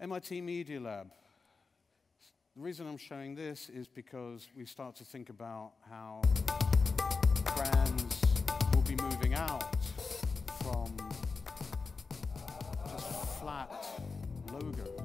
MIT Media Lab. The reason I'm showing this is because we start to think about how brands will be moving out from uh, just flat logos.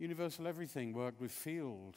Universal Everything worked with field.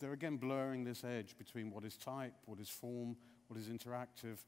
They're again blurring this edge between what is type, what is form, what is interactive.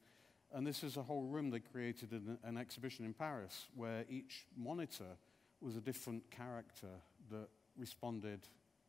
And this is a whole room they created an, an exhibition in Paris where each monitor was a different character that responded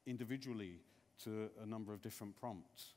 individually to a number of different prompts.